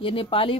ये नेपाली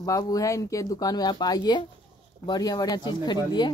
बाबू है इनके दुकान में आप आइए बढ़िया बढ़िया चीज़ खरीदिए।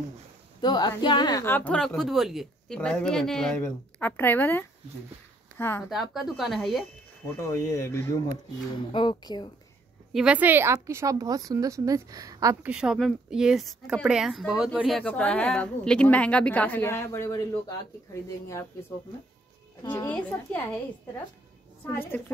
तो आप क्या है आप थोड़ा खुद बोलिए। है आप ड्राइवर है? जी। हाँ। मतलब आपका दुकान है ये? फ़ोटो ये वीडियो मत कीजिए ओके ओके। ये वैसे आपकी शॉप बहुत सुंदर सुंदर आपकी शॉप में ये कपड़े हैं। बहुत बढ़िया कपड़ा है लेकिन महँगा भी काफ़ी है। है बड़े बड़े लोग आके खरीदेंगे आपके शॉप में। ये सब क्या है इस तरफ़?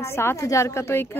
सात हज़ार का तो एक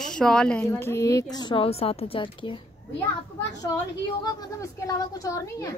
शॉल है इनकी एक शॉल सात हज़ार की है। भैया आपके पास शॉल ही होगा मतलब इसके अलावा कुछ और नहीं है?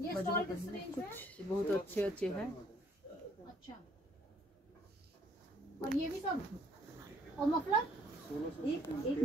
ये स्टॉल किस रेंज में? बहुत अच्छे अच्छे हैं। अच्छा। और ये भी सब? और मफलर? एक एक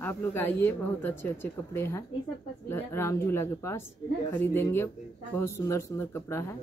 आप लोग आइए बहुत अच्छे अच्छे कपड़े हैं। राम झूला के पास खरीदेंगे। बहुत सुंदर सुंदर कपड़ा है।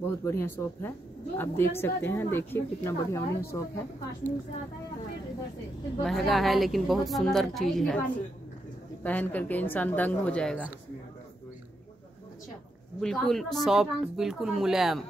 बहुत बढ़िया शॉप है। आप देख सकते हैं देखिए कितना बढ़िया बढ़िया शॉप है। कश्मीर से आता है या फिर इधर से फिर महँगा है लेकिन बहुत सुंदर चीज़ है। पहन करके इंसान दंग हो जाएगा। अच्छा बिल्कुल सॉफ्ट बिल्कुल मुलायम।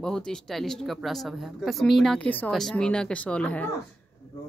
बहुत स्टाइलिश कपड़ा सब है। पश्मीना की शॉल है। कश्मीना के शॉल है।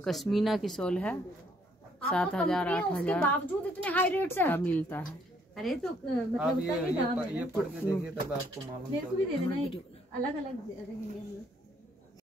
कश्मीना की शॉल है। सात हज़ार आठ हज़ार। बावजूद इतने हाई रेट्स का मिलता है। अरे तो मतलब ये ये, ये पढ़ के देखिए तब आपको मालूम मेरे को भी दे देना अलग अलग रहेंगे हम लोग।